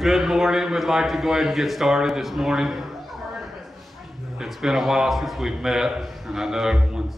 Good morning. We'd like to go ahead and get started this morning. It's been a while since we've met, and I know everyone's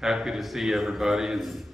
happy to see everybody. And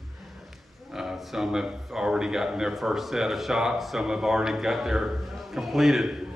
uh, some have already gotten their first set of shots. Some have already got their completed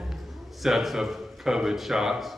sets of COVID shots.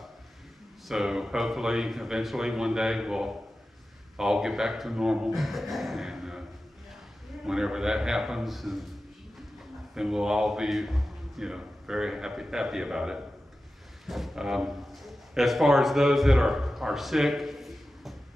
So hopefully, eventually, one day, we'll all get back to normal. And uh, whenever that happens, and then we'll all be, you know, very happy happy about it. Um, as far as those that are, are sick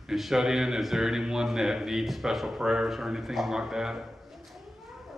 and shut in, is there anyone that needs special prayers or anything like that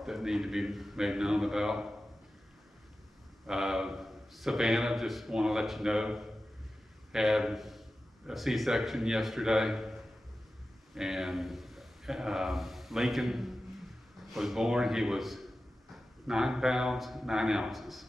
that need to be made known about? Uh, Savannah, just want to let you know, had a C-section yesterday, and uh, Lincoln was born. He was nine pounds, nine ounces.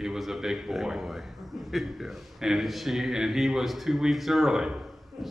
He was a big boy. Big boy. Yeah. And she, and he was two weeks early.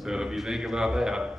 So if you think about that,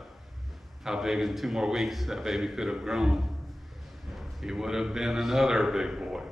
how big in two more weeks that baby could have grown, he would have been another big boy.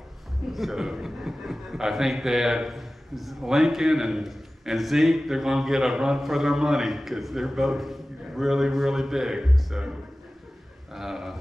So I think that Lincoln and, and Zeke, they're going to get a run for their money because they're both really, really big. So, uh,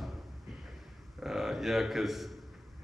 uh, yeah, because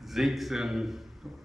Zeke's in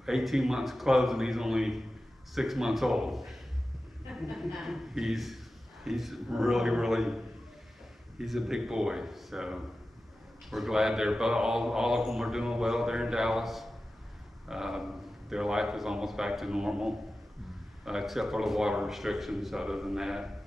18 months close and he's only six months old. He's he's really, really he's a big boy. So we're glad they're all, all of them are doing well. They're in Dallas. Um, their life is almost back to normal, uh, except for the water restrictions. Other than that,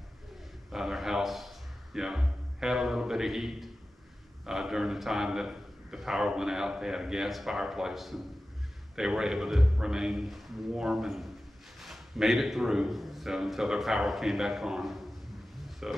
uh, their house, you know, had a little bit of heat uh, during the time that the power went out. They had a gas fireplace, and they were able to remain warm and made it through. So until their power came back on, so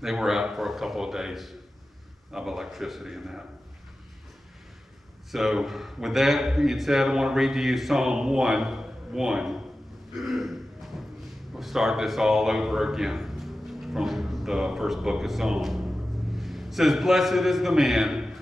they were out for a couple of days of electricity and that. So with that being said, I want to read to you Psalm 1, 1. We'll start this all over again from the first book of Psalm. It says, Blessed is the man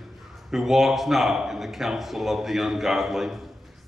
who walks not in the counsel of the ungodly,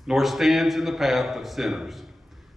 nor stands in the path of sinners,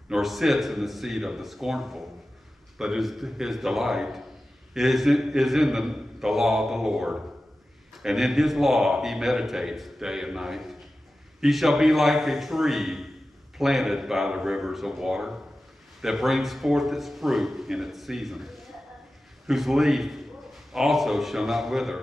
nor sits in the seat of the scornful, but his, his delight is is in the, the law of the Lord. And in his law he meditates day and night. He shall be like a tree planted by the rivers of water that brings forth its fruit in its season, whose leaf also shall not wither,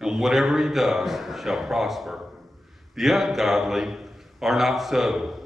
and whatever he does shall prosper. The ungodly are not so,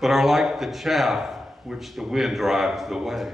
but are like the chaff which the wind drives away.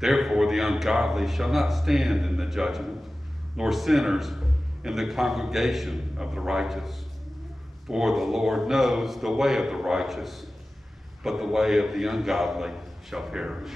Therefore, the ungodly shall not stand in the judgment, nor sinners in the congregation of the righteous. For the Lord knows the way of the righteous, but the way of the ungodly shall perish.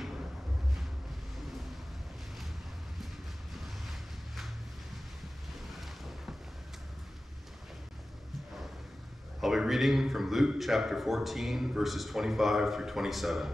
I'll be reading from Luke chapter 14, verses 25 through 27.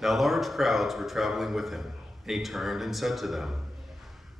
Now large crowds were traveling with him, and he turned and said to them,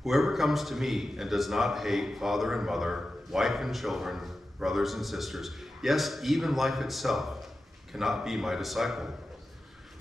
Whoever comes to me and does not hate father and mother, wife and children, brothers and sisters, yes, even life itself, cannot be my disciple.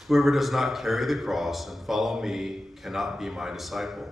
Whoever does not carry the cross and follow me cannot be my disciple.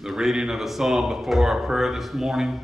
The reading of the psalm before our prayer this morning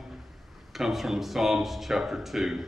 comes from Psalms chapter 2.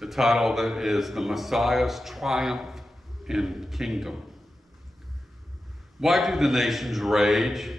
The title of it is The Messiah's Triumph and Kingdom. Why do the nations rage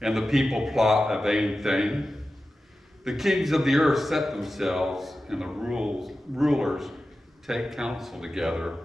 and the people plot a vain thing? The kings of the earth set themselves, and the rules, rulers take counsel together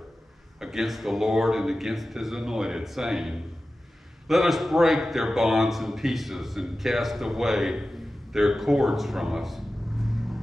against the Lord and against his anointed, saying, Let us break their bonds in pieces and cast away their cords from us.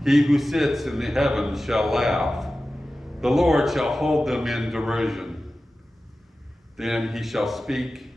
He who sits in the heavens shall laugh. The Lord shall hold them in derision. Then he shall speak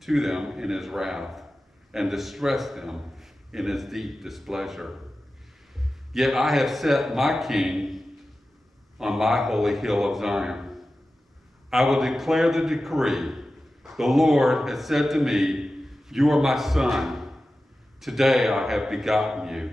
to them in his wrath and distress them in his deep displeasure. Yet I have set my king on my holy hill of Zion. I will declare the decree. The Lord has said to me, You are my son. Today I have begotten you.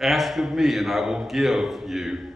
Ask of me, and I will give you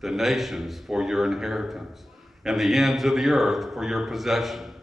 the nations for your inheritance, and the ends of the earth for your possession.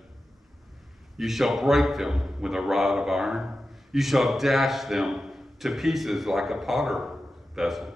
You shall break them with a rod of iron. You shall dash them to pieces like a potter vessel.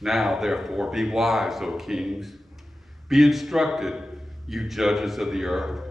Now, therefore, be wise, O kings. Be instructed, you judges of the earth.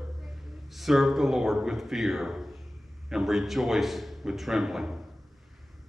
Serve the Lord with fear and rejoice with trembling.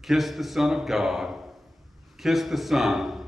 Kiss the Son of God. Kiss the Son,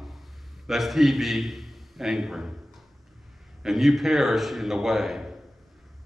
lest he be angry. And you perish in the way,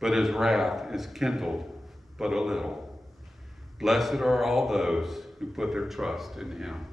but his wrath is kindled but a little. Blessed are all those who put their trust in him.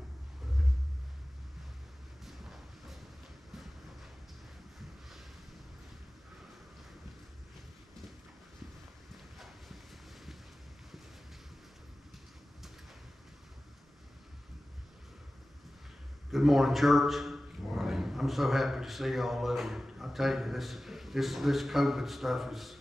Good morning, church. Morning. I'm so happy to see you all of you. I tell you, this, this, this COVID stuff is,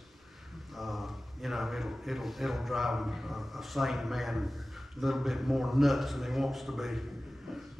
uh, you know, it'll, it'll, it'll drive a, a sane man a little bit more nuts than he wants to be.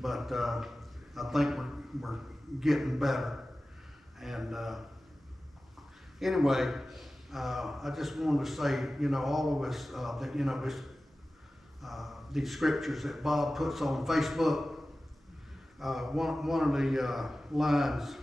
But, uh, I think we're, we're getting better. And, uh, anyway, uh, I just wanted to say, you know, all of us, uh, that, you know, this, uh, these scriptures that Bob puts on Facebook, uh, one, one of the uh, lines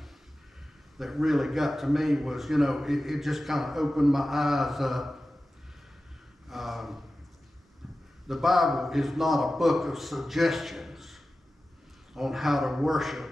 that really got to me was, you know, it, it just kind of opened my eyes up. Um, the Bible is not a book of suggestions on how to worship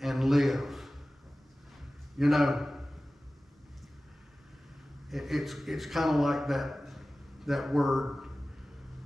and live. You know, it, it's it's kind of like that that word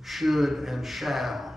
should and shall.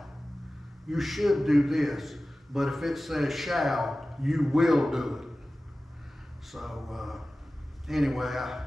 You should do this, but if it says shall, you will do it. So uh, anyway, I,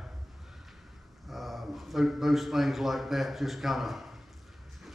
uh, th- those things like that just kind of,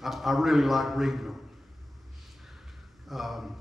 I, I really like reading them. Um,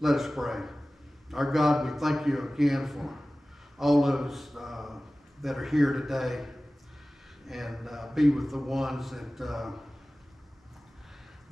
let us pray. Our God, we thank you again for all those uh, that are here today, and uh, be with the ones that uh,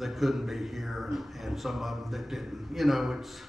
that couldn't be here, and, and some of them that didn't. You know, it's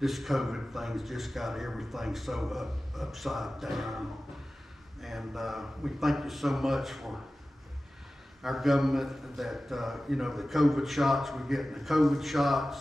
this COVID thing's just got everything so up, upside down. And uh, we thank you so much for our government that, uh, you know, the COVID shots, we're getting the COVID shots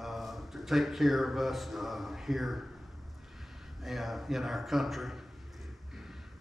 uh, to take care of us uh, here uh, in our country.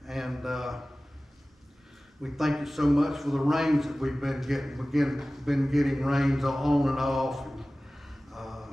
And uh, we thank you so much for the rains that we've been getting. We've been, been getting rains on and off. And, uh,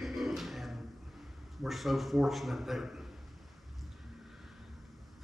and we're so fortunate that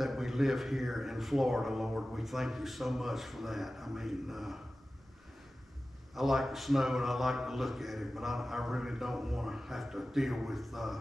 that we live here in Florida, Lord. We thank you so much for that. I mean, uh, I like the snow and I like to look at it, but I, I really don't want to have to deal with uh,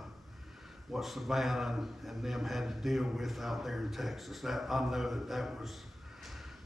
what Savannah and, and them had to deal with out there in Texas. That I know that that was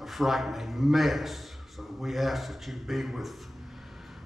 a frightening mess. So we ask that you be with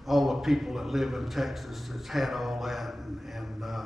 all the people that live in Texas that's had all that and, and, uh,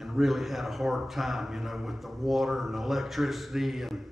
and really had a hard time, you know, with the water and electricity and,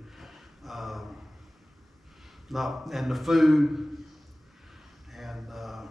um, not, and the food. And, uh,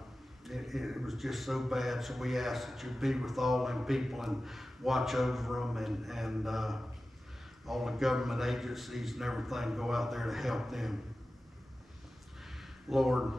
it, it was just so bad. So we ask that you be with all them people and watch over them and, and, uh, all the government agencies and everything go out there to help them. Lord,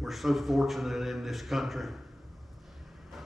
we're so fortunate in this country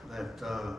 that uh,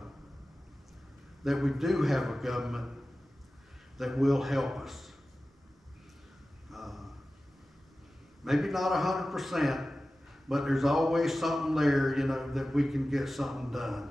that we do have a government that will help us. Uh, maybe not a hundred percent, but there's always something there, you know, that we can get something done.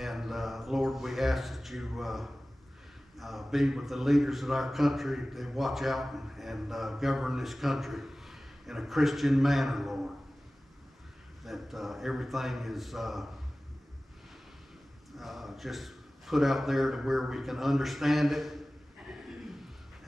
And uh, Lord, we ask that you uh, be with the leaders of our country. They watch out and, and uh, govern this country in a Christian manner, Lord. That uh, everything is uh, uh, just put out there to where we can understand it.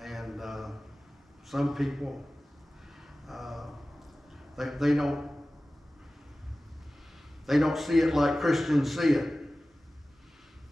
And uh, some people, they, they don't they don't see it like Christians see it.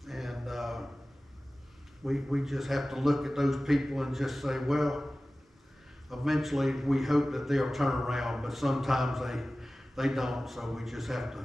And, we, we just have to look at those people and just say, well, eventually we hope that they'll turn around, but sometimes they, they don't, so we just have to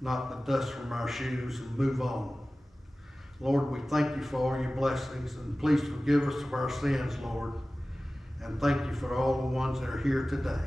knock the dust from our shoes and move on. Lord, we thank you for all your blessings and please forgive us of our sins, Lord. And thank you for all the ones that are here today.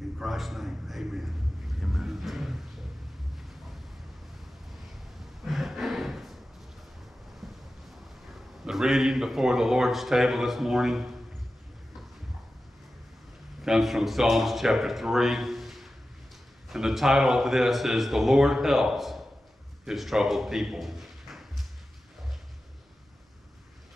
In Christ's name, amen. amen. The reading before the Lord's table this morning comes from Psalms chapter 3. And the title of this is The Lord Helps His Troubled People.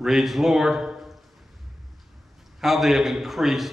Reads, Lord, how they have increased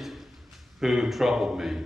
who troubled me.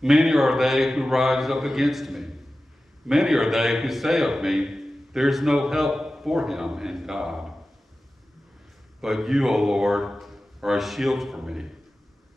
Many are they who rise up against me. Many are they who say of me, There is no help for him and God. But you, O Lord, are a shield for me,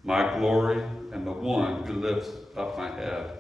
my glory, and the one who lifts up my head.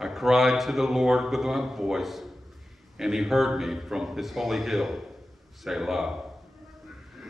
I cried to the Lord with my voice, and he heard me from his holy hill. Selah.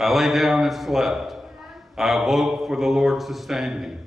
I lay down and slept. I awoke, for the Lord sustained me.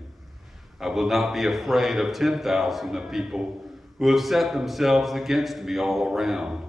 I will not be afraid of ten thousand of people who have set themselves against me all around.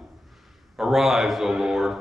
Arise, O Lord,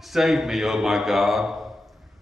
save me, O my God,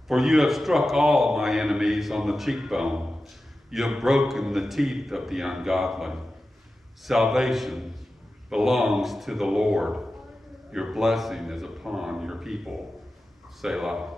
for you have struck all my enemies on the cheekbone. You have broken the teeth of the ungodly. Salvation belongs to the Lord. Your blessing is upon your people. Selah.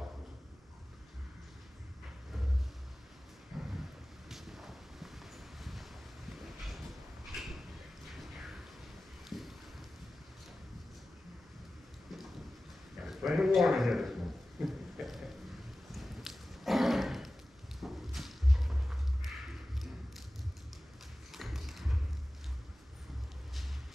Here.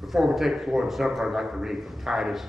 Before we take the Lord's Supper, I'd like to read from Titus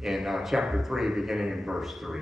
in uh, chapter 3, beginning in verse 3.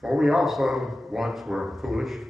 For we also once were foolish,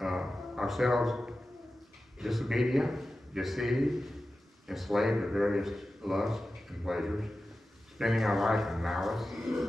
uh, ourselves disobedient, deceived, enslaved to various lusts and pleasures, spending our life in malice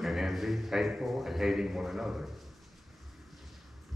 and envy, hateful and hating one another.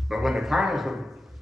But when the kindness of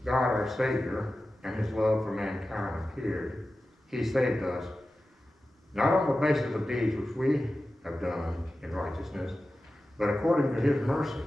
God our Savior and his love for mankind appeared, he saved us, not on the basis of deeds which we have done in righteousness, but according to his mercy,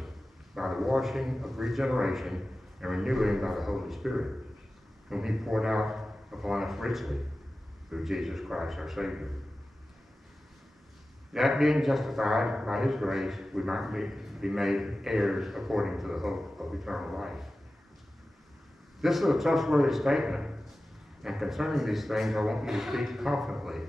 by the washing of regeneration and renewing by the Holy Spirit, whom he poured out upon us richly through Jesus Christ our Savior. That being justified by his grace, we might be, be made heirs according to the hope of eternal life. This is a trustworthy statement, and concerning these things, I want you to speak confidently,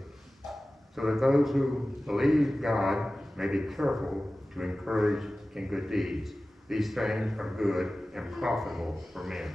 so that those who believe God may be careful to encourage in good deeds. These things are good and profitable for men.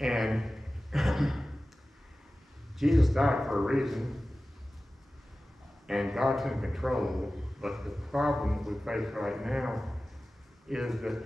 And Jesus died for a reason, and God's in control, but the problem we face right now is that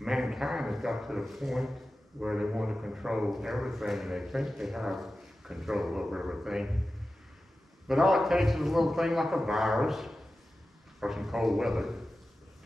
mankind has got to the point where they want to control everything, and they think they have control over everything. But all it takes is a little thing like a virus or some cold weather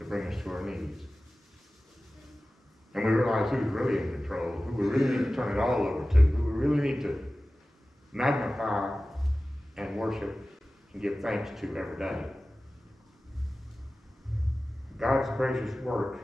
to bring us to our knees. And we realize who's really in control, who we really need to turn it all over to, who we really need to magnify and worship and give thanks to every day. God's gracious work.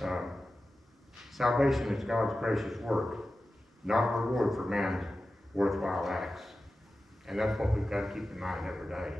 Um, salvation is God's gracious work, not a reward for man's worthwhile acts. And that's what we've got to keep in mind every day.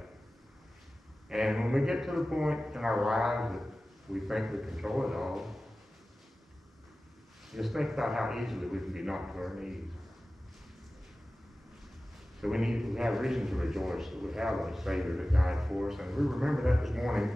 And when we get to the point in our lives that we think we control it all, just think about how easily we can be knocked to our knees. So we need, we have reason to rejoice that we have a Savior that died for us, and we remember that this morning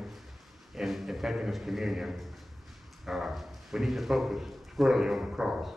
in, in taking this communion. Uh, we need to focus squarely on the cross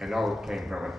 and all that came from it,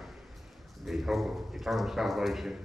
the hope of eternal salvation,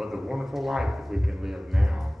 but the wonderful life that we can live now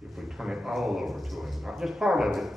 if we turn it all over to him, not just part of it,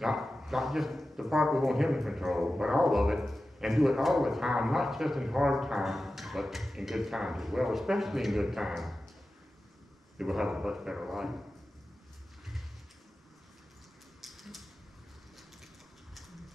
not, not just the part we want him to control, but all of it, and do it all the time, not just in hard times, but in good times as well, especially in good times, we will have a much better life.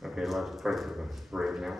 Okay, let's pray for the bread now.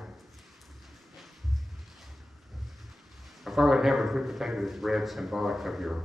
Our Father in heaven, if we take this bread symbolic of your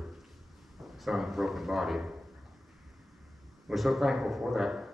son's broken body, we're so thankful for that,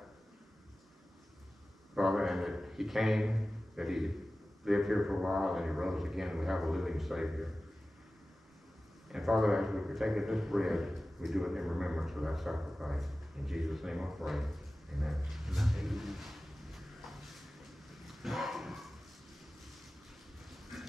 Father, and that he came, that he lived here for a while, and he rose again. We have a living Savior. And Father, as we partake of this bread, we do it in remembrance of that sacrifice. In Jesus' name I pray.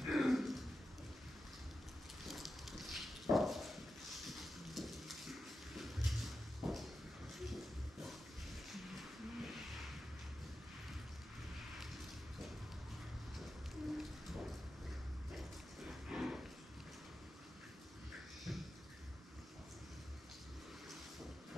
Amen.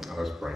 Now let's pray.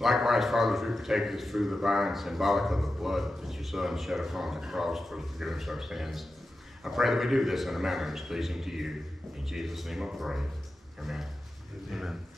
Likewise, Father, as we partake this fruit of the vine, symbolic of the blood that your Son shed upon the cross for the forgiveness of our sins, I pray that we do this in a manner that's pleasing to you. In Jesus' name I pray. Amen. Amen. There's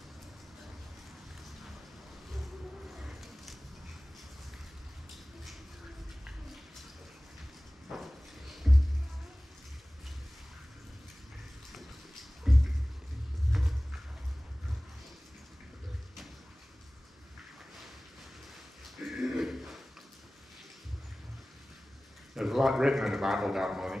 written in the Bible about money.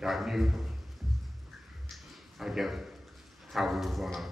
God knew, I guess, how we were gonna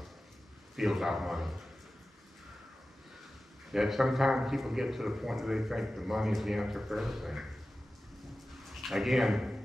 feel about money. That sometimes people get to the point that they think the money is the answer for everything. Again,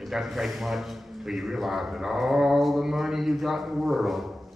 it doesn't take much till you realize that all the money you've got in the world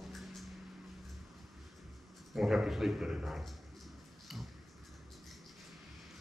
won't help you sleep good at night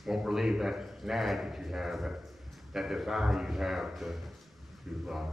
won't relieve that nag that you have, that, that desire you have to, to, uh,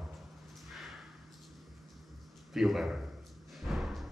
feel better,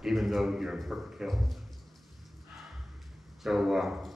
even though you're in perfect health. So, uh,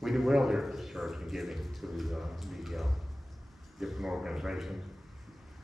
we do well here at this church in giving to, uh, the, uh, different organizations.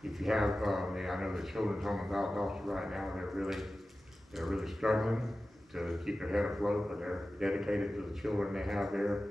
If you have, um, the, I know the Children's Home in Valdosta right now, they're really, they're really struggling to keep their head afloat, but they're dedicated to the children they have there.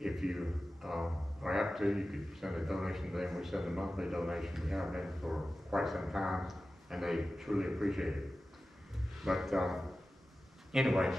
If you, um, are apt to, you could send a donation to them. We send a monthly donation. We have been for quite some time, and they truly appreciate it. But, um, anyway,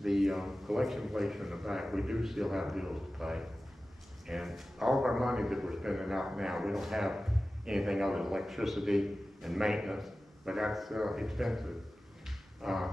the, um, collection place in the back, we do still have bills to pay. And all of our money that we're spending out now, we don't have anything other than electricity and maintenance, but that's, uh, expensive. Uh,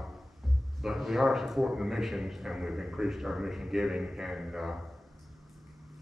but we are supporting the missions and we've increased our mission giving and, uh,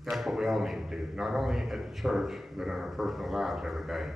that's what we all need to do, not only at the church, but in our personal lives every day.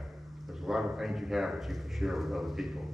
There's a lot of things you have that you can share with other people.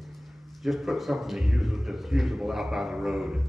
Just put something that uses, that's usable out by the road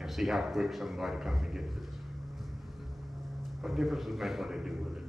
and see how quick somebody comes and gets it. What difference does it make what they do with it?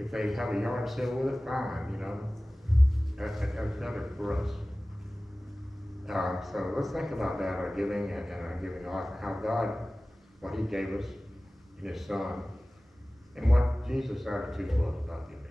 If they have a yard sale with it, fine, you know, that, that- that's better for us. Um, so let's think about that, our giving and, and our giving off, how God, what He gave us in His Son, and what Jesus' attitude was about giving.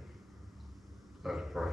Let's pray.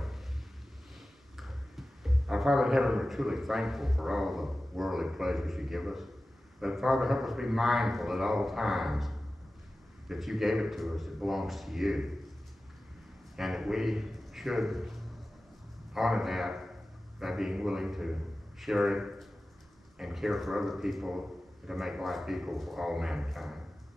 Our Father in heaven, we're truly thankful for all the worldly pleasures you give us. But Father, help us be mindful at all times that you gave it to us, it belongs to you. And that we should honor that by being willing to share it and care for other people to make life equal for all mankind.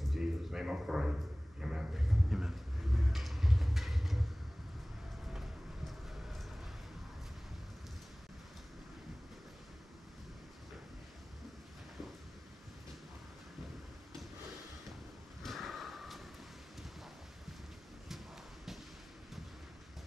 In Jesus' name I pray. Amen. Amen.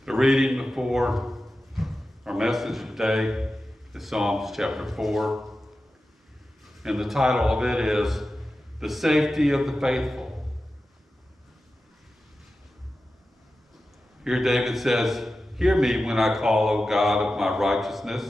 The reading before our message today Psalms chapter 4. And the title of it is The Safety of the Faithful. Here David says, Hear me when I call, O God of my righteousness.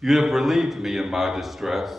You have relieved me in my distress.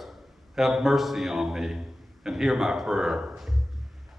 Have mercy on me and hear my prayer.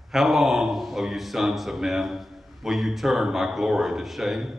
How long, O you sons of men, will you turn my glory to shame?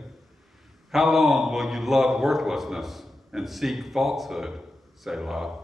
How long will you love worthlessness and seek falsehood? Selah.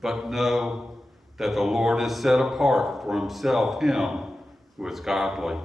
But know that the Lord is set apart for himself him who is godly.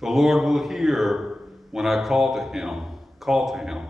The Lord will hear when I call to him, call to him.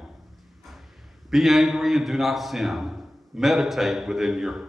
Be angry and do not sin. Meditate within your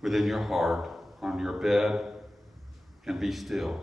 within your heart on your bed and be still.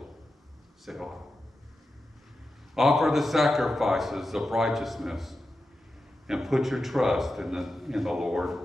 Selah. Offer the sacrifices of righteousness and put your trust in the, in the Lord.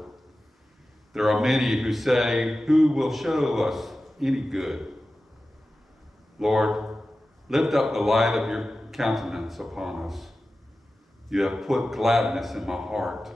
There are many who say, Who will show us any good? Lord, lift up the light of your countenance upon us. You have put gladness in my heart,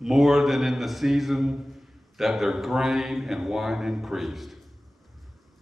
more than in the season that their grain and wine increased.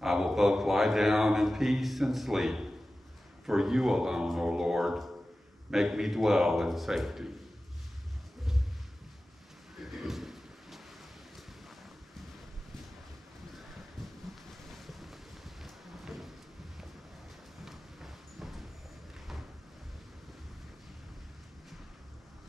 I will both lie down in peace and sleep, for you alone, O Lord, make me dwell in safety.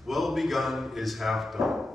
Well begun is half done.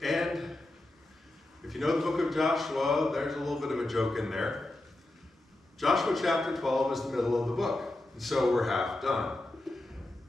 And if you know the book of Joshua, there's a little bit of a joke in there. Joshua chapter 12 is the middle of the book, and so we're half done.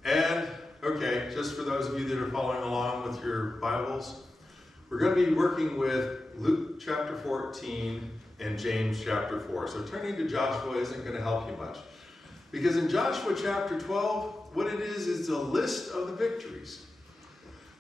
And, okay, just for those of you that are following along with your Bibles, we're going to be working with Luke chapter 14 and James chapter 4. So turning to Joshua isn't going to help you much. Because in Joshua chapter 12, what it is is a list of the victories.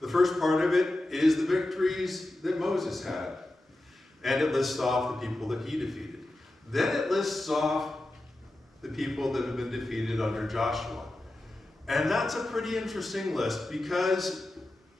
The first part of it is the victories that Moses had. And it lists off the people that he defeated. Then it lists off the people that have been defeated under Joshua. And that's a pretty interesting list because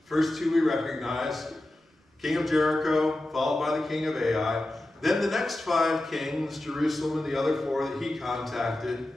first two we recognize, king of Jericho, followed by the king of Ai. Then the next five kings, Jerusalem and the other four that he contacted,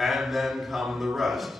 and then come the rest.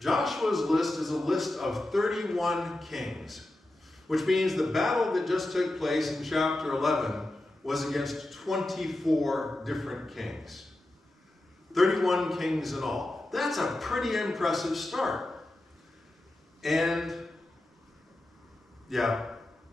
Joshua's list is a list of 31 kings, which means the battle that just took place in chapter 11 was against 24 different kings. 31 kings in all. That's a pretty impressive start. And yeah,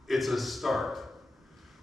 it's a start.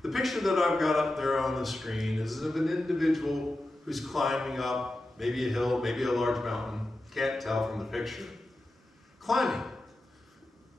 The picture that I've got up there on the screen is of an individual who's climbing up maybe a hill, maybe a large mountain. Can't tell from the picture. Climbing.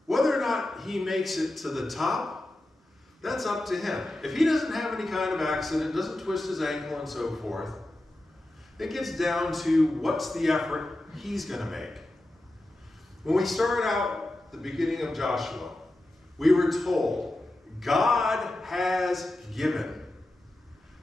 Whether or not he makes it to the top, that's up to him. If he doesn't have any kind of accident, doesn't twist his ankle and so forth, it gets down to what's the effort he's going to make. When we started out the beginning of Joshua, we were told God has given.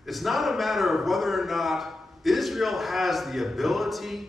It's not a matter of whether or not Israel has the ability.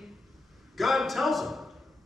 God tells them,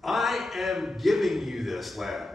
I am giving you this land.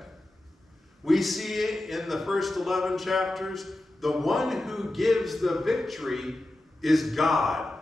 We see it in the first 11 chapters. The one who gives the victory is God.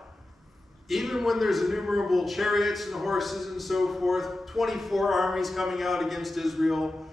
Even when there's innumerable chariots and horses and so forth, 24 armies coming out against Israel,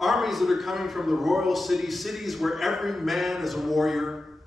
armies that are coming from the royal city, cities where every man is a warrior,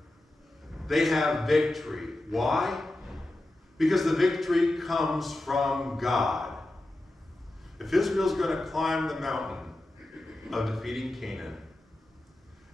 they have victory. Why? Because the victory comes from God. If Israel's going to climb the mountain of defeating Canaan,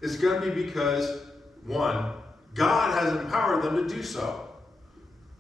it's going to be because, one, God has empowered them to do so.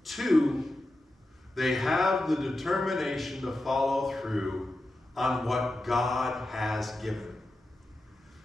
Two, they have the determination to follow through on what God has given.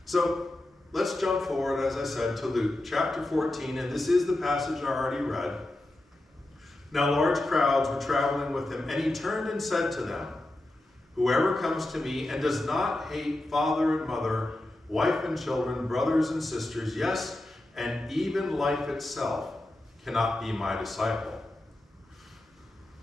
So let's jump forward, as I said, to Luke chapter 14, and this is the passage I already read. Now large crowds were traveling with him, and he turned and said to them, Whoever comes to me and does not hate father and mother, wife and children, brothers and sisters, yes, and even life itself, cannot be my disciple.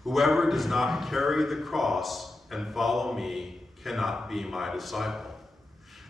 Whoever does not carry the cross and follow me cannot be my disciple.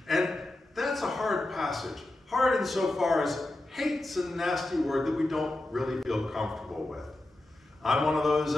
And that's a hard passage. Hard insofar as hate's a nasty word that we don't really feel comfortable with. I'm one of those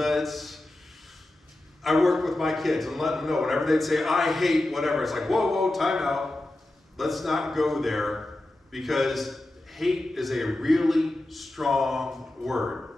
I work with my kids and let them know whenever they'd say, I hate whatever, it's like, whoa, whoa, time out. Let's not go there because hate is a really strong word.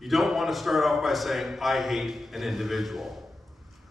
You don't want to start off by saying, I hate an individual.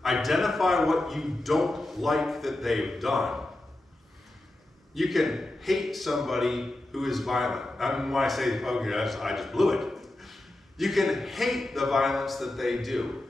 Identify what you don't like that they've done. You can hate somebody who is violent. I mean, when I say, oh, okay, that's, I just blew it. You can hate the violence that they do.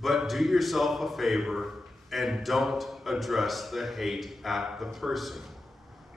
But do yourself a favor and don't address the hate at the person.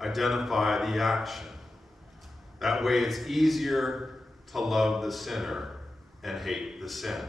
Identify the action. That way it's easier to love the sinner and hate the sin.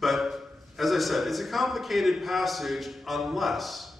But as I said, it's a complicated passage unless,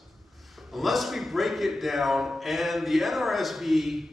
unless we break it down, and the NRSV,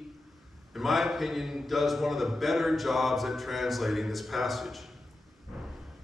in my opinion, does one of the better jobs at translating this passage.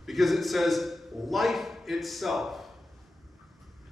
Because it says life itself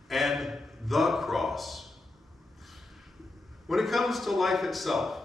and the cross. When it comes to life itself,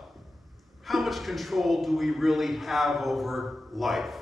how much control do we really have over life?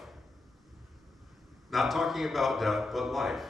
Not talking about death, but life.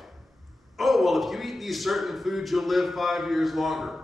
Oh, well, if you eat these certain foods, you'll live five years longer.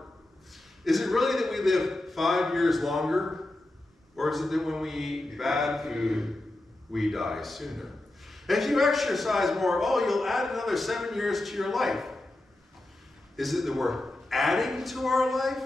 Is it really that we live five years longer? Or is it that when we eat bad food, we die sooner? If you exercise more, oh, you'll add another seven years to your life. Is it that we're adding to our life?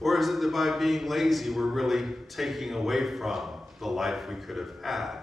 Or is it that by being lazy, we're really taking away from the life we could have had?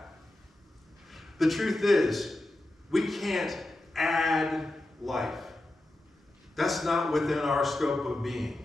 The truth is, we can't add life. That's not within our scope of being.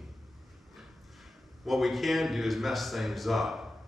What we can do is mess things up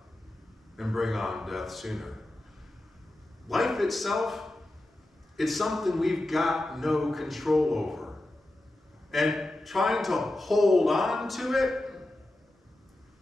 and bring on death sooner. Life itself, it's something we've got no control over. And trying to hold on to it,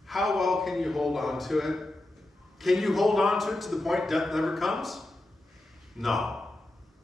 how well can you hold on to it? Can you hold on to it to the point death never comes? No.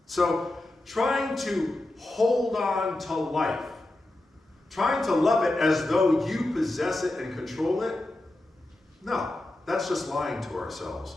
So, trying to hold on to life, trying to love it as though you possess it and control it, no, that's just lying to ourselves.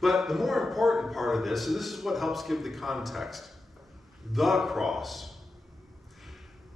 But the more important part of this, and this is what helps give the context the cross.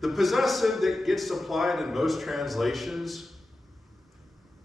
The possessive that gets applied in most translations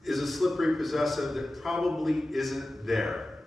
is a slippery possessive that probably isn't there.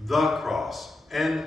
The cross. And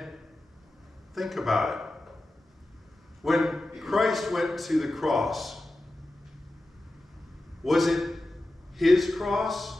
think about it. When Christ went to the cross, was it his cross?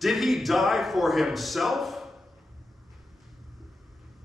Did he die for himself?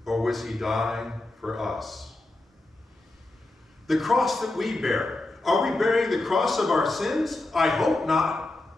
Or was he dying for us? The cross that we bear, are we bearing the cross of our sins? I hope not.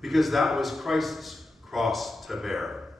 Because that was Christ's cross to bear.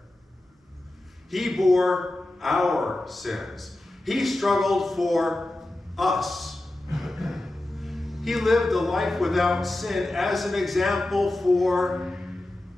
He bore our sins. He struggled for us. He lived a life without sin as an example for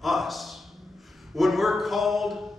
us. When we're called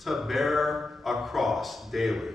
to bear a cross daily,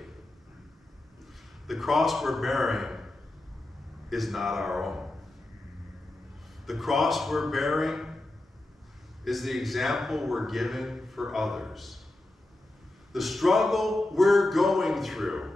the cross we're bearing is not our own. The cross we're bearing is the example we're giving for others. The struggle we're going through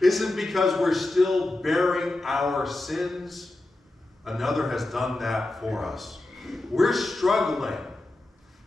isn't because we're still bearing our sins. Another has done that for us. We're struggling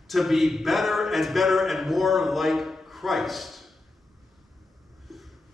to be better and better and more like Christ.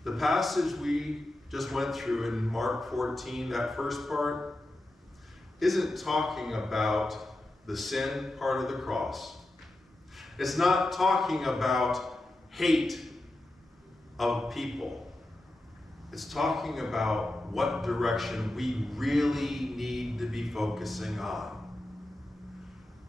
The passage we just went through in Mark 14, that first part, isn't talking about the sin part of the cross. It's not talking about hate of people. It's talking about what direction we really need to be focusing on.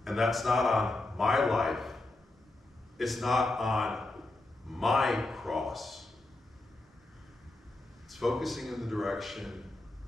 And that's not on my life. It's not on my cross. It's focusing in the direction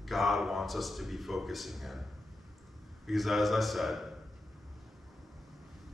God wants us to be focusing in. Because as I said,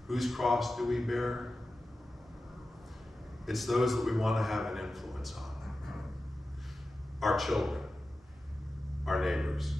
whose cross do we bear? It's those that we want to have an influence on our children, our neighbors.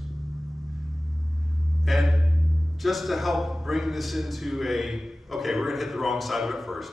And just to help bring this into a, okay, we're going to hit the wrong side of it first.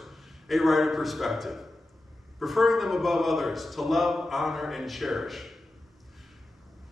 a right perspective, preferring them above others, to love, honor, and cherish.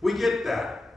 We get that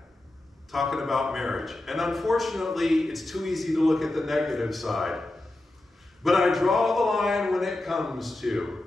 talking about marriage. And unfortunately, it's too easy to look at the negative side. But I draw the line when it comes to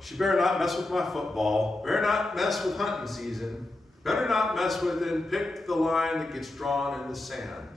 she better not mess with my football, better not mess with hunting season, better not mess with and pick the line that gets drawn in the sand.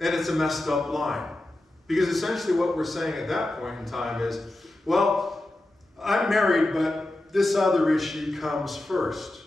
And it's a messed up line. Because essentially what we're saying at that point in time is, well, I'm married, but this other issue comes first.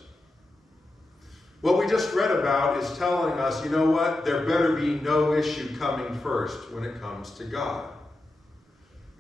What we just read about is telling us, you know what? There better be no issue coming first when it comes to God.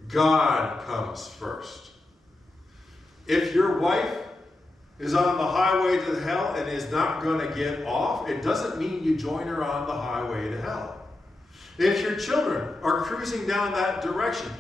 God comes first. If your wife is on the highway to hell and is not going to get off, it doesn't mean you join her on the highway to hell. If your children are cruising down that direction,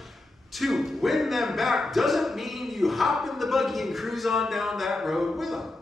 to win them back doesn't mean you hop in the buggy and cruise on down that road with them.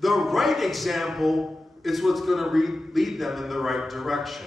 The right example is what's going to lead them in the right direction,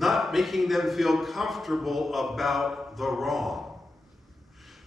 not making them feel comfortable about the wrong.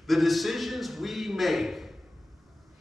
The decisions we make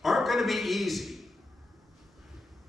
aren't going to be easy.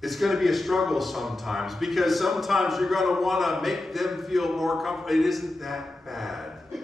It's going to be a struggle sometimes because sometimes you're going to want to make them feel more comfortable. It isn't that bad.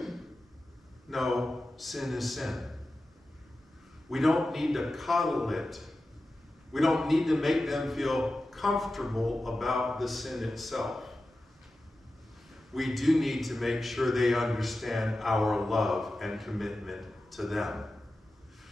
No, sin is sin. We don't need to coddle it. We don't need to make them feel comfortable about the sin itself. We do need to make sure they understand our love and commitment to them.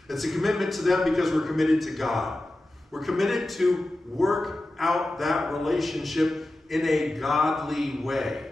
It's a commitment to them because we're committed to God. We're committed to work out that relationship in a godly way.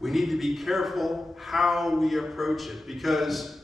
We need to be careful how we approach it because,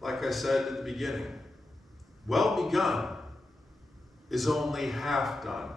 like I said at the beginning, well begun is only half done.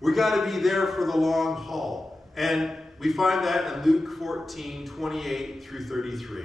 We got to be there for the long haul. And we find that in Luke 14 28 through 33.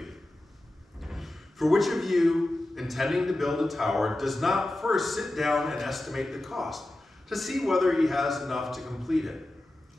For which of you, intending to build a tower, does not first sit down and estimate the cost to see whether he has enough to complete it?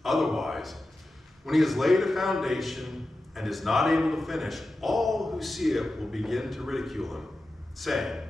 Otherwise, when he has laid a foundation and is not able to finish, all who see it will begin to ridicule him, saying,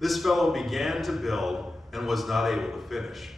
This fellow began to build and was not able to finish.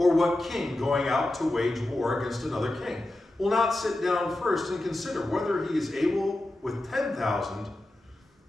Or what king going out to wage war against another king will not sit down first and consider whether he is able with 10,000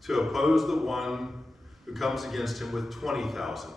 to oppose the one who comes against him with 20,000?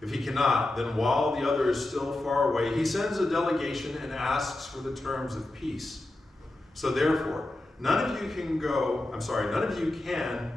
If he cannot, then while the other is still far away, he sends a delegation and asks for the terms of peace. So therefore, none of you can go, I'm sorry, none of you can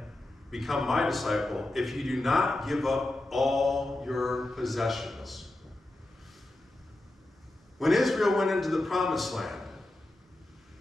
become my disciple if you do not give up all your possessions. When Israel went into the promised land,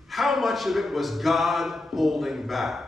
how much of it was God holding back?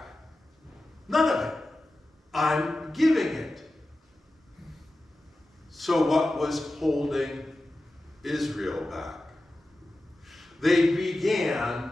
None of it. I'm giving it. So, what was holding Israel back? They began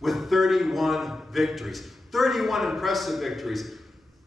with 31 victories, 31 impressive victories.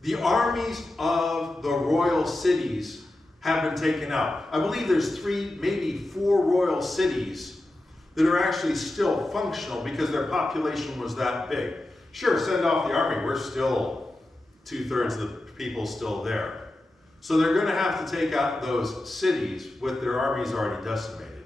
The armies of the royal cities have been taken out. I believe there's three, maybe four royal cities that are actually still functional because their population was that big. Sure, send off the army. We're still two thirds of the people still there. So they're going to have to take out those cities with their armies already decimated.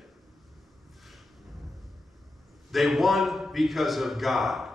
They won because of God.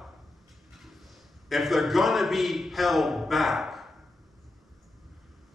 If they're going to be held back,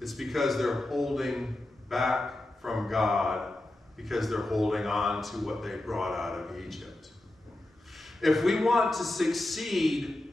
it's because they're holding back from God because they're holding on to what they brought out of Egypt. If we want to succeed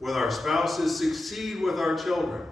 with our spouses, succeed with our children,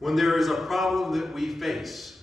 when there is a problem that we face,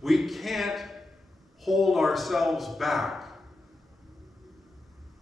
we can't hold ourselves back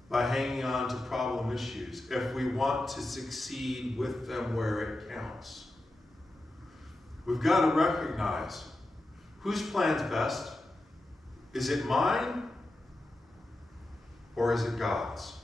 by hanging on to problem issues if we want to succeed with them where it counts. We've got to recognize whose plan's best. Is it mine or is it God's?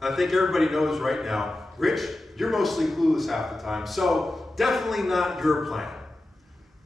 I think everybody knows right now, Rich, you're mostly clueless half the time, so definitely not your plan.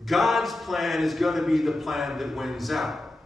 God's plan is going to be the plan that wins out.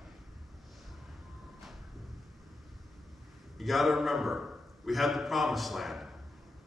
You got to remember, we had the promised land.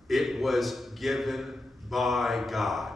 It was given by God.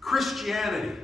Christianity.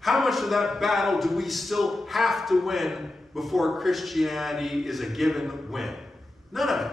How much of that battle do we still have to win before Christianity is a given win? None of it.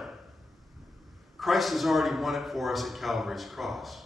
Christ has already won it for us at Calvary's cross.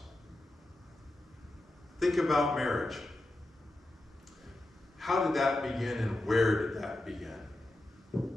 Think about marriage. How did that begin and where did that begin?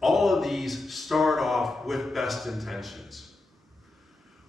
All of these start off with best intentions.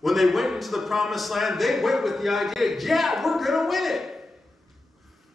When they went into the promised land, they went with the idea, yeah, we're going to win it.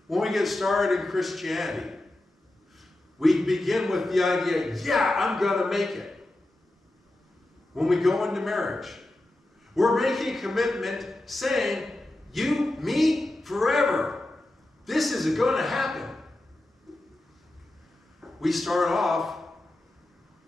When we get started in Christianity, we begin with the idea, yeah, I'm going to make it. When we go into marriage, we're making a commitment saying, you, me, forever. This is going to happen. We start off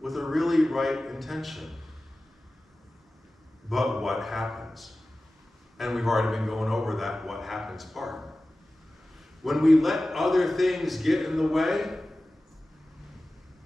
with a really right intention. But what happens? And we've already been going over that what happens part. When we let other things get in the way,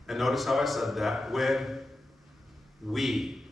and notice how I said that, when we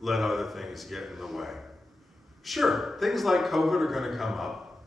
let other things get in the way. Sure, things like COVID are going to come up.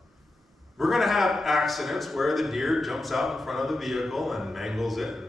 We're going to have accidents where the deer jumps out in front of the vehicle and mangles it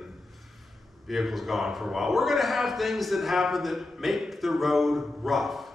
vehicle's gone for a while. We're going to have things that happen that make the road rough.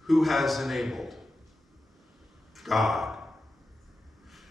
Who has enabled? God.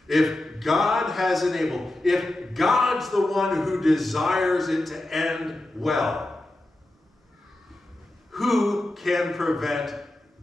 If God has enabled, if God's the one who desires it to end well, who can prevent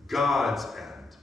God's end?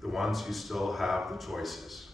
The ones who still have the choices.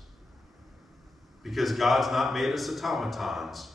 Because God's not made us automatons.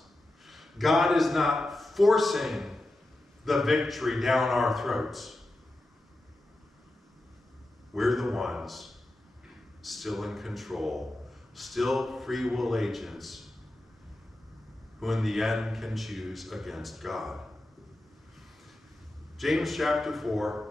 God is not forcing the victory down our throats. We're the ones still in control, still free will agents who in the end can choose against God. James chapter 4,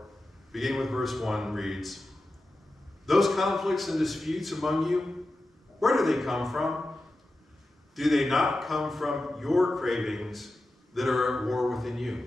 beginning with verse 1, reads Those conflicts and disputes among you, where do they come from? Do they not come from your cravings that are at war within you?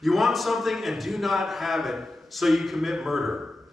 You want something and do not have it, so you commit murder.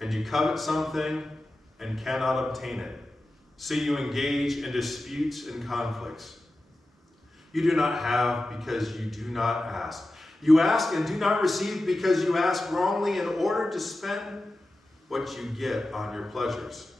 And you covet something and cannot obtain it, so you engage in disputes and conflicts. You do not have because you do not ask. You ask and do not receive because you ask wrongly in order to spend what you get on your pleasures.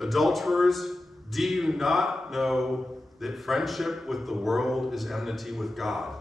Adulterers, do you not know that friendship with the world is enmity with God?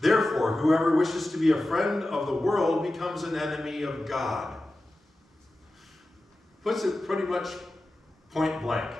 Therefore, whoever wishes to be a friend of the world becomes an enemy of God. Puts it pretty much point blank.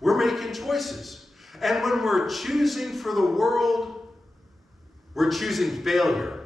We're making choices. And when we're choosing for the world, we're choosing failure.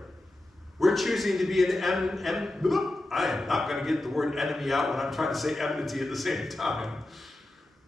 We're choosing to be an em, I am not going to get the word enemy out when I'm trying to say enmity at the same time.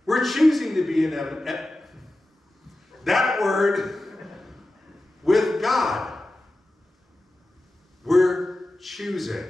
We're choosing to be em, that word with God. We're choosing.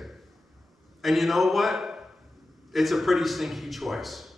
And you know what? It's a pretty stinky choice.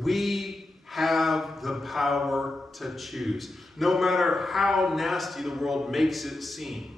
We have the power to choose, no matter how nasty the world makes it seem.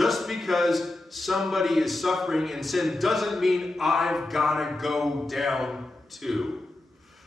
Just because somebody is suffering in sin doesn't mean I've got to go down too.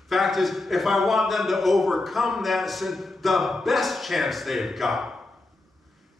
Fact is, if I want them to overcome that sin, the best chance they've got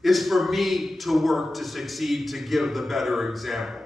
is for me to work to succeed, to give the better example.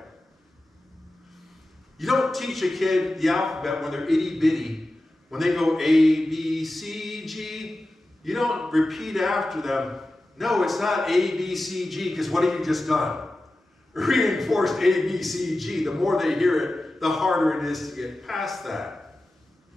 You don't teach a kid the alphabet when they're itty bitty. When they go A, B, C, G, you don't repeat after them. No, it's not A, B, C, G, because what have you just done? Reinforced A, B, C, G. The more they hear it, the harder it is to get past that.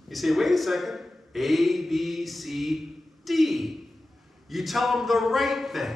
You say, wait a second, A, B, C, D. You tell them the right thing.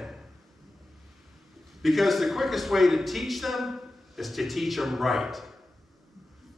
Because the quickest way to teach them is to teach them right.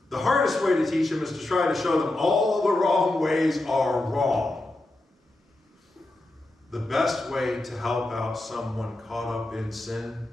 The hardest way to teach them is to try to show them all the wrong ways are wrong. The best way to help out someone caught up in sin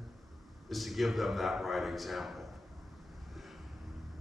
is to give them that right example.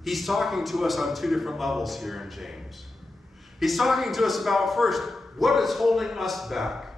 He's talking to us on two different levels here in James. He's talking to us about first, what is holding us back?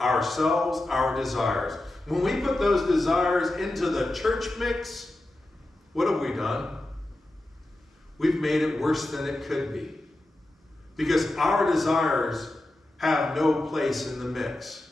Ourselves, our desires. When we put those desires into the church mix, what have we done? We've made it worse than it could be. Because our desires have no place in the mix.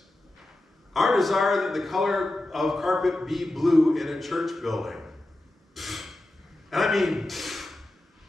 Our desire that the color of carpet be blue in a church building. And I mean,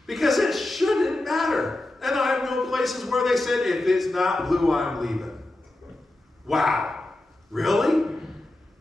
because it shouldn't matter. And I have no places where they said, if it's not blue, I'm leaving. Wow. Really?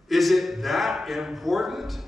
Is it that important?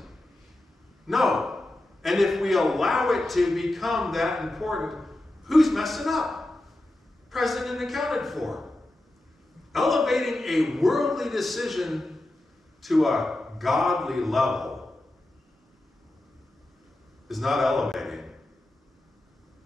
No. And if we allow it to become that important, who's messing up? Present and accounted for. Elevating a worldly decision to a godly level is not elevating.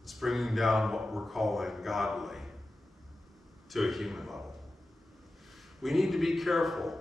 It's bringing down what we're calling godly to a human level. We need to be careful,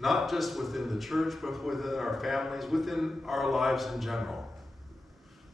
not just within the church, but within our families, within our lives in general,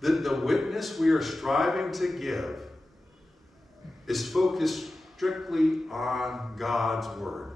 that the witness we are striving to give is focused strictly on God's Word.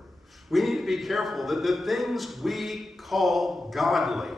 We need to be careful that the things we call godly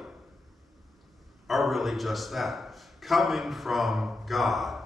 are really just that coming from God.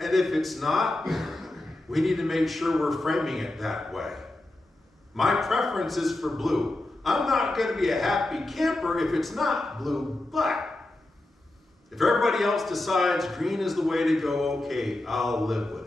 And if it's not, we need to make sure we're framing it that way. My preference is for blue. I'm not going to be a happy camper if it's not blue, but if everybody else decides green is the way to go, okay, I'll live with it.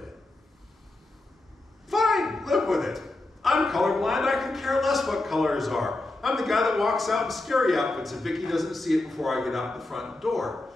Fine, live with it. I'm colorblind, I can care less what colors are. I'm the guy that walks out in scary outfits if Vicky doesn't see it before I get out the front door.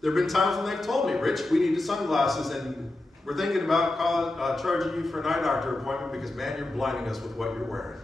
There have been times when they've told me, Rich, we need sunglasses and we're thinking about call, uh, charging you for an eye doctor appointment because, man, you're blinding us with what you're wearing.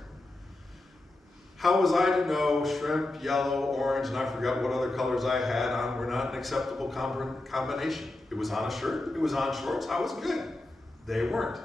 How was I to know shrimp, yellow, orange, and I forgot what other colors I had on were not an acceptable com- combination? It was on a shirt, it was on shorts, I was good. They weren't.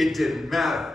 It didn't matter.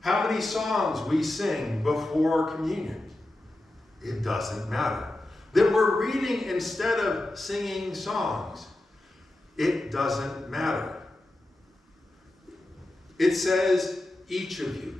How many songs we sing before communion? It doesn't matter. That we're reading instead of singing songs. It doesn't matter. It says, each of you.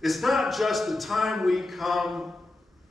It's not just the time we come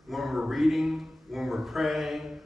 when we're reading, when we're praying.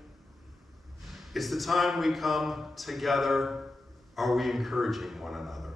It's the time we come together. Are we encouraging one another?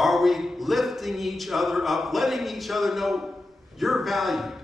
Are we lifting each other up, letting each other know you're valued?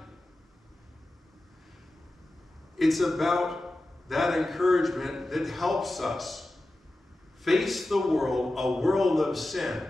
It's about that encouragement that helps us face the world, a world of sin.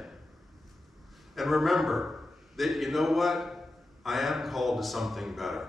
And remember that you know what? I am called to something better.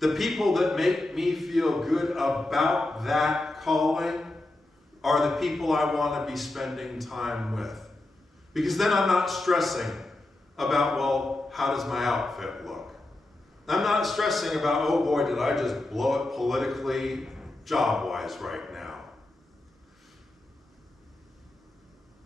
The people that make me feel good about that calling are the people I want to be spending time with. Because then I'm not stressing about, well, how does my outfit look? I'm not stressing about, oh boy, did I just blow it politically, job wise right now.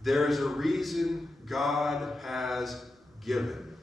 There is a reason God has given.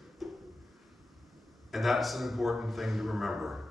And that's an important thing to remember.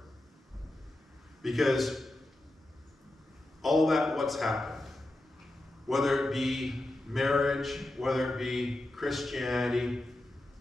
Because all that what's happened, whether it be marriage, whether it be Christianity,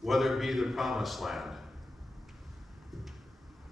whether it be the promised land,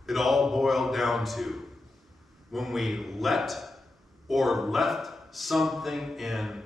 it all boiled down to when we let or left something in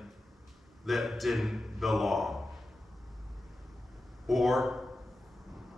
that didn't belong. Or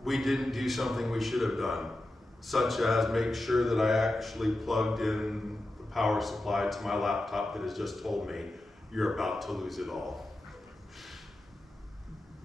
we didn't do something we should have done, such as make sure that I actually plugged in the power supply to my laptop that has just told me you're about to lose it all.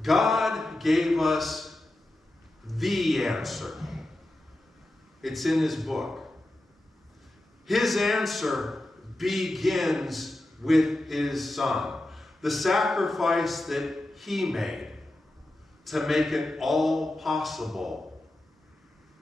God gave us the answer. It's in his book. His answer begins with his son, the sacrifice that he made to make it all possible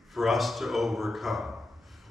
for us to overcome.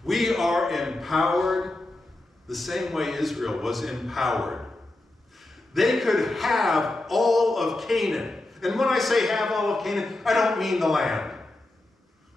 We are empowered the same way Israel was empowered. They could have all of Canaan. And when I say have all of Canaan, I don't mean the land.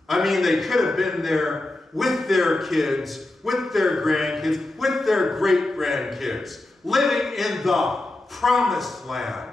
I mean, they could have been there with their kids, with their grandkids, with their great grandkids, living in the promised land.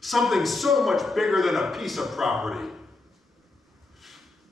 Something so much bigger than a piece of property.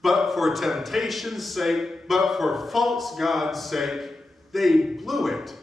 But for temptation's sake, but for false God's sake, they blew it.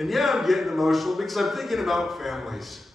And yeah, I'm getting emotional because I'm thinking about families.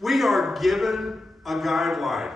We are given a guideline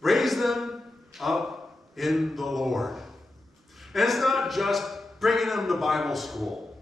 raise them up in the Lord. And it's not just bringing them to Bible school,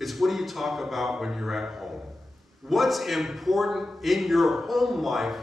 it's what do you talk about when you're at home? What's important in your home life?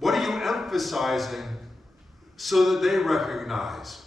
What are you emphasizing so that they recognize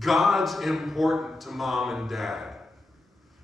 God's important to mom and dad?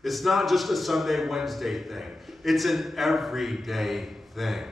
It's not just a Sunday, Wednesday thing, it's an everyday thing.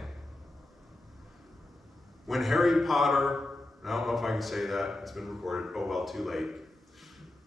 When Harry Potter, I don't know if I can say that, it's been recorded, oh well, too late.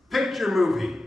Pick your movie,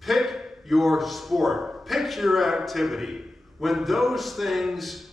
pick your sport, pick your activity. When those things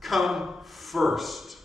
come first,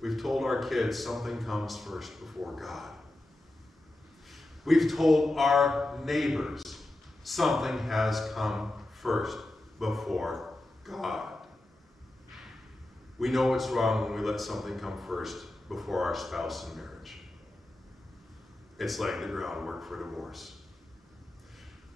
we've told our kids something comes first before God. We've told our neighbors something has come first before God. We know what's wrong when we let something come first before our spouse in marriage. It's laying the groundwork for divorce.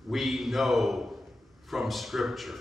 We know from Scripture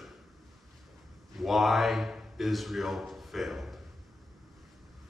why Israel failed.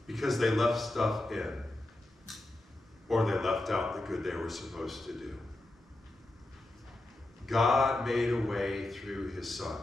Because they left stuff in, or they left out the good they were supposed to do. God made a way through his Son.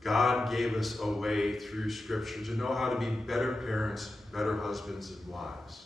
God gave us a way through Scripture to know how to be better parents, better husbands, and wives.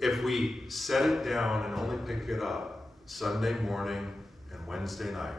If we set it down and only pick it up Sunday morning and Wednesday night,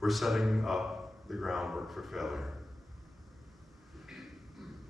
we're setting up the groundwork for failure.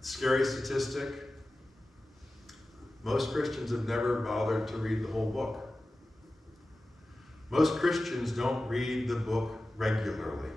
Scary statistic most Christians have never bothered to read the whole book. Most Christians don't read the book regularly.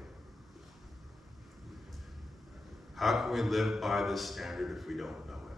How can we live by this standard if we don't know it?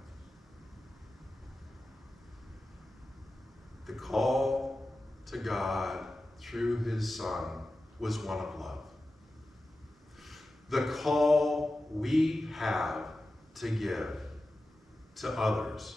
The call to God through his Son was one of love. The call we have to give to others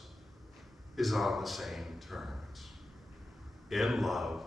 is on the same terms. In love,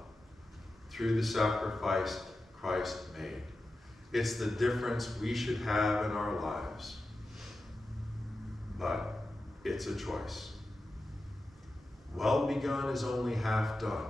through the sacrifice Christ made. It's the difference we should have in our lives. But it's a choice. Well begun is only half done.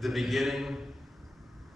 The beginning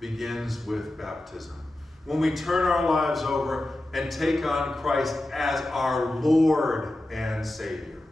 begins with baptism. When we turn our lives over and take on Christ as our Lord and Savior.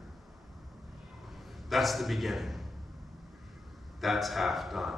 That's the beginning. That's half done.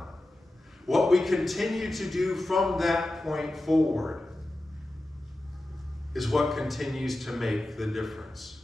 What we continue to do from that point forward is what continues to make the difference.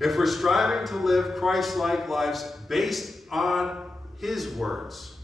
If we're striving to live Christ like lives based on His words,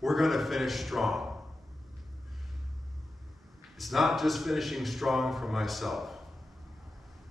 we're going to finish strong. It's not just finishing strong for myself.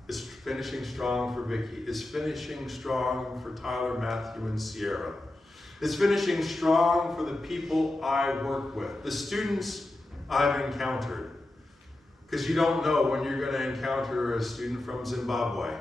It's finishing strong for Vicky. It's finishing strong for Tyler, Matthew, and Sierra. It's finishing strong for the people I work with, the students I've encountered. Because you don't know when you're going to encounter a student from Zimbabwe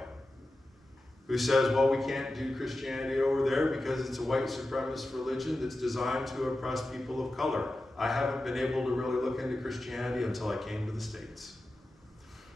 who says, well, we can't do Christianity over there because it's a white supremacist religion that's designed to oppress people of color. I haven't been able to really look into Christianity until I came to the States.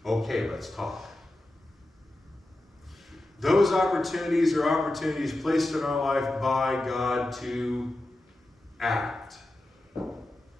Okay, let's talk. Those opportunities are opportunities placed in our life by God to act,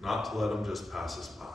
not to let them just pass us by.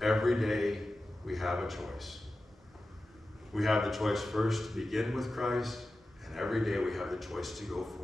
Every day we have a choice. We have the choice first to begin with Christ, and every day we have the choice to go forward.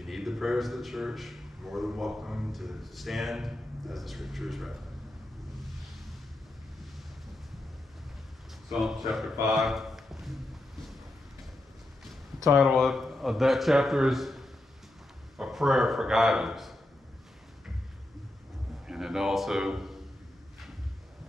If you need the prayers of the church, more than welcome to stand as the scripture is read. Psalm chapter 5. The Title of, of that chapter is A Prayer for Guidance. And And it also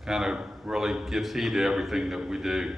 kind of really gives heed to everything that we do.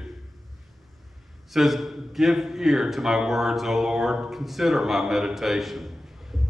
It says, Give ear to my words, O Lord, consider my meditation.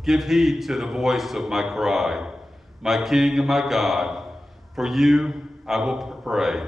Give heed to the voice of my cry, my King and my God. For you I will pray.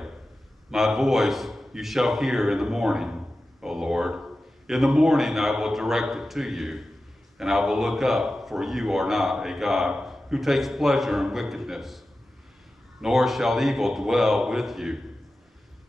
My voice you shall hear in the morning, O Lord. In the morning I will direct it to you, and I will look up, for you are not a God who takes pleasure in wickedness, nor shall evil dwell with you.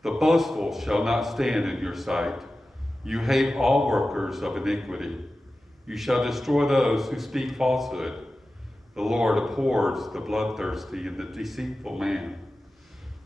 The boastful shall not stand in your sight. You hate all workers of iniquity. You shall destroy those who speak falsehood. The Lord abhors the bloodthirsty and the deceitful man.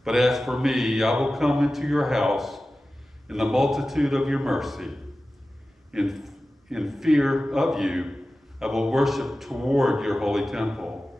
But as for me, I will come into your house in the multitude of your mercy. In, in fear of you, I will worship toward your holy temple.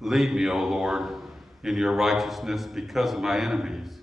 Lead me, O Lord, in your righteousness because of my enemies.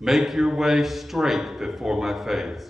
Make your way straight before my face,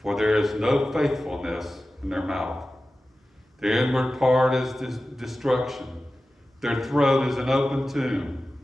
for there is no faithfulness in their mouth. Their inward part is dis- destruction, their throat is an open tomb.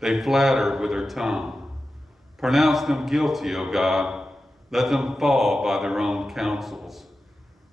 They flatter with their tongue. Pronounce them guilty, O God. Let them fall by their own counsels.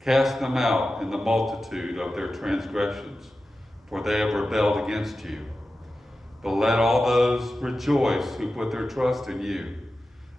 Cast them out in the multitude of their transgressions, for they have rebelled against you. But let all those rejoice who put their trust in you.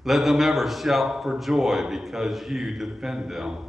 Let them ever shout for joy because you defend them.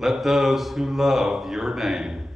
Let those who love your name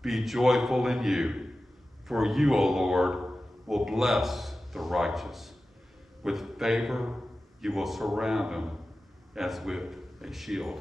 be joyful in you, for you, O Lord, will bless the righteous. With favor you will surround them as with a shield.